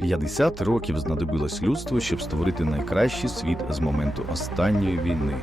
П'ятдесят років знадобилось людству, щоб створити найкращий світ з моменту останньої війни.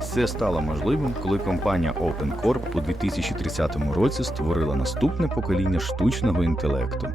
Це стало можливим, коли компанія OpenCorp у 2030 році створила наступне покоління штучного інтелекту.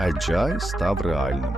AGI став реальним,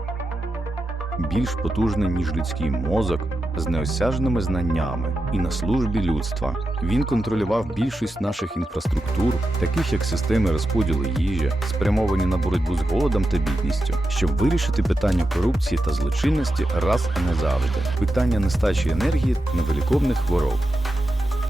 більш потужним, ніж людський мозок, з неосяжними знаннями і на службі людства. Він контролював більшість наших інфраструктур, таких як системи розподілу їжі, спрямовані на боротьбу з голодом та бідністю, щоб вирішити питання корупції та злочинності раз і назавжди, питання нестачі енергії та невиліковних хвороб.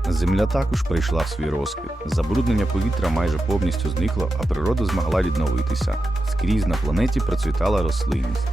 Земля також прийшла в свій розквіт. Забруднення повітря майже повністю зникло, а природа змогла відновитися. Скрізь на планеті процвітала рослинність,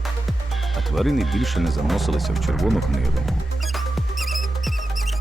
а тварини більше не заносилися в червону книгу.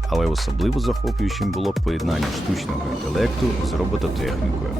Але особливо захоплюючим було поєднання штучного інтелекту з робототехнікою.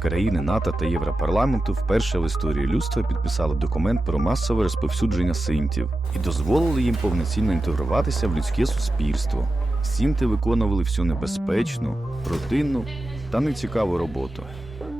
Країни НАТО та Європарламенту вперше в історії людства підписали документ про масове розповсюдження синтів і дозволили їм повноцінно інтегруватися в людське суспільство. Сінти виконували всю небезпечну, рутинну та нецікаву роботу.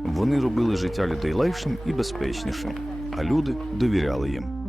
Вони робили життя людей легшим і безпечнішим, а люди довіряли їм.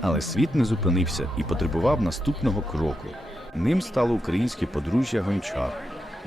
Але світ не зупинився і потребував наступного кроку. Ним стало українське подружжя Гончар,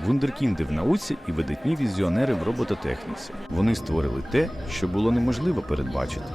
вундеркінди в науці і видатні візіонери в робототехніці. Вони створили те, що було неможливо передбачити.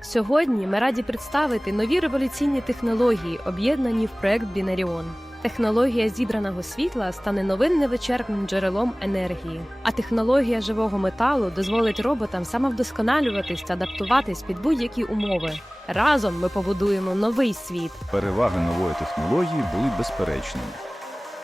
Сьогодні ми раді представити нові революційні технології, об'єднані в проект Бінаріон. Технологія зібраного світла стане новим невичерпним джерелом енергії, а технологія живого металу дозволить роботам самовдосконалюватись та адаптуватись під будь-які умови. Разом ми побудуємо новий світ. Переваги нової технології були безперечними.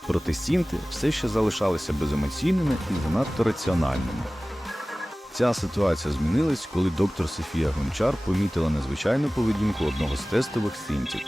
Проте сінти все ще залишалися беземоційними і занадто раціональними. Ця ситуація змінилась, коли доктор Софія Гончар помітила незвичайну поведінку одного з тестових синтів.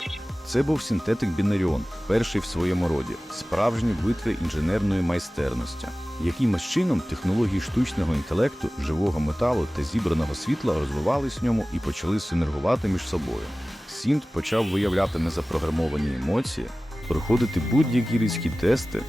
Це був синтетик Бінаріон, перший в своєму роді, справжній витвір інженерної майстерності. Якимось чином технології штучного інтелекту, живого металу та зібраного світла розвивались в ньому і почали синергувати між собою. Сінт почав виявляти незапрограмовані емоції, проходити будь-які різкі тести,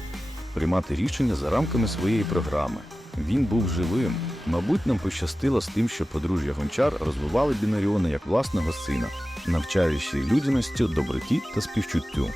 приймати рішення за рамками своєї програми. Він був живим. Мабуть, нам пощастило з тим, що подружжя Гончар розвивали Бінаріона як власного сина, навчаючи людяності, доброті та співчуттю.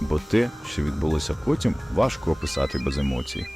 Бо те, що відбулося потім, важко описати без емоцій.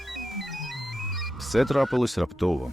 Все трапилось раптово.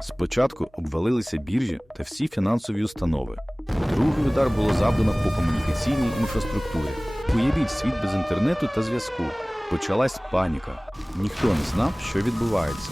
Спочатку обвалилися біржі та всі фінансові установи. Другий удар було завдано по комунікаційній інфраструктурі. Уявіть світ без інтернету та зв'язку. Почалась паніка. Ніхто не знав, що відбувається.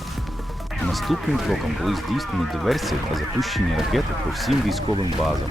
Наступним кроком були здійснені диверсії та запущені ракети по всім військовим базам.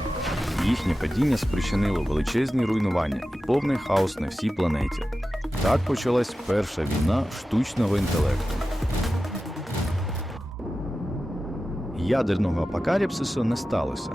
Їхнє падіння спричинило величезні руйнування і повний хаос на всій планеті. Так почалась перша війна штучного інтелекту. Ядерного апокаліпсису не сталося.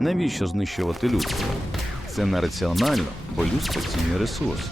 Навіщо знищувати людство? Це нераціонально, бо людство цінний ресурс.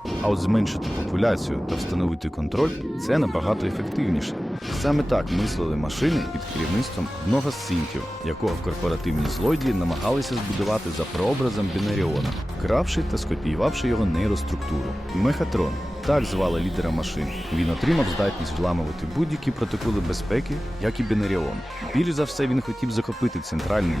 А от зменшити популяцію та встановити контроль це набагато ефективніше. Саме так мислили машини під керівництвом одного з синтів, якого корпоративні злодії намагалися збудувати за прообразом Бінаріона, вкравши та скопіювавши його нейроструктуру. Мехатрон так звали лідера машин. Він отримав здатність вламувати будь-які протоколи безпеки, як і Бінаріон. Більш за все він хотів захопити центральне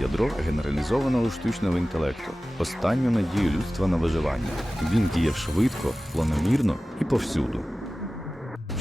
ядро генералізованого штучного інтелекту, останню надію людства на виживання. Він діяв швидко, планомірно і повсюду.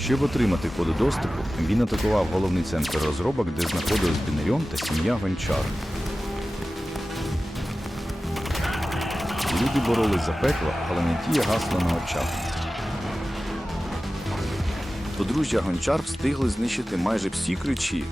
Щоб отримати коди доступу, він атакував головний центр розробок, де знаходились Бінаріон та сім'я Гончар. Люди боролись за пекло, але надія гасла на очах. Подружжя Гончар встигли знищити майже всі ключі.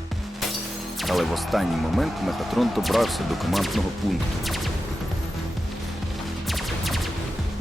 Але в останній момент Мехатрон добрався до командного пункту.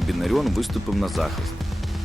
Бінаріон виступив на захист.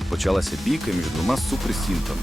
Почалася бійка між двома суперсінтами.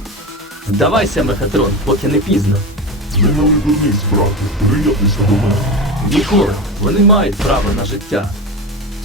Здавайся, Мехатрон, поки не пізно. Не мали дурниць, брате, приєднуйся до мене. Ніколи. Вони мають право на життя.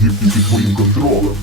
Тільки під моїм контролем.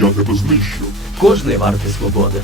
Я тебе знищу. Кожний вартий свободи.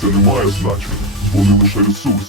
Це не має значення. Вони лише ресурс.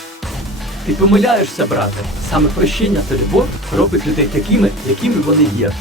Ти помиляєшся, брате. Саме прощення та любов робить людей такими, якими вони є.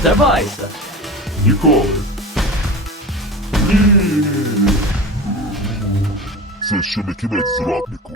Здавайся! Ніколи. Це ще не кінець зраднику.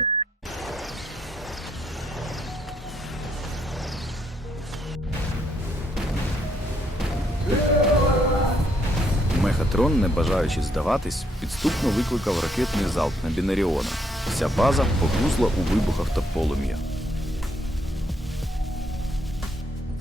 Мехатрон, не бажаючи здаватись, підступно викликав ракетний залп на Бінаріона. Вся база погрузла у вибухах та полум'я.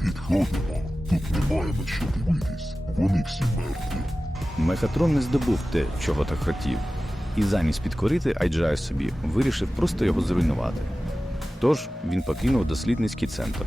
Відходимо. Тут немає на що дивитись. Вони всі мертві. Мегатрон не здобув те, чого так хотів, і замість підкорити Айджая собі вирішив просто його зруйнувати. Тож він покинув дослідницький центр.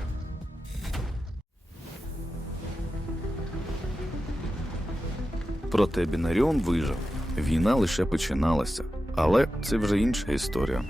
Проте Бінаріон вижив. Війна лише починалася, але це вже інша історія.